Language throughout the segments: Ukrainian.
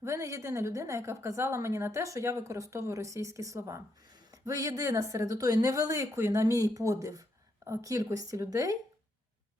Ви не єдина людина, яка вказала мені на те, що я використовую російські слова. Ви єдина серед тої невеликої, на мій подив, е, кількості людей,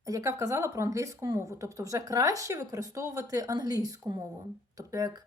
яка вказала про англійську мову. Тобто, вже краще використовувати англійську мову, тобто як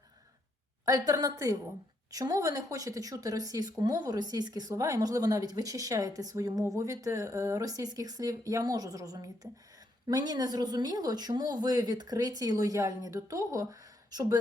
альтернативу. Чому ви не хочете чути російську мову, російські слова, і, можливо, навіть вичищаєте свою мову від е, російських слів, я можу зрозуміти. Мені не зрозуміло, чому ви відкриті і лояльні до того, щоб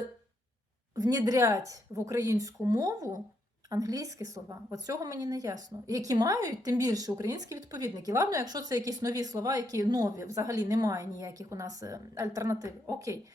внідрять в українську мову англійські слова. От цього мені не ясно. Які мають, тим більше українські відповідники. Ладно, якщо це якісь нові слова, які нові, взагалі немає ніяких у нас е, альтернатив. Окей.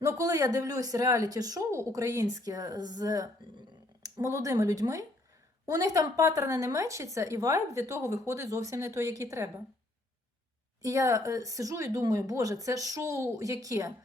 Ну, коли я дивлюсь реаліті-шоу українське з молодими людьми, у них там паттерни не мечаться, і вайб від того виходить зовсім не той, який треба. І я е, сижу і думаю, Боже, це шоу яке?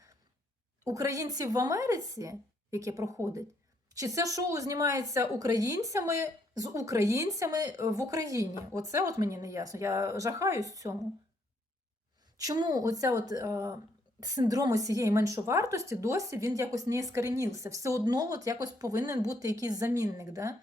Українців в Америці, яке проходить? Чи це шоу знімається українцями з українцями е, в Україні? Оце от мені не ясно. Я жахаюсь цьому. Чому оця от, е, синдром цієї меншовартості досі він якось не скоренівся? Все одно от якось повинен бути якийсь замінник. Да?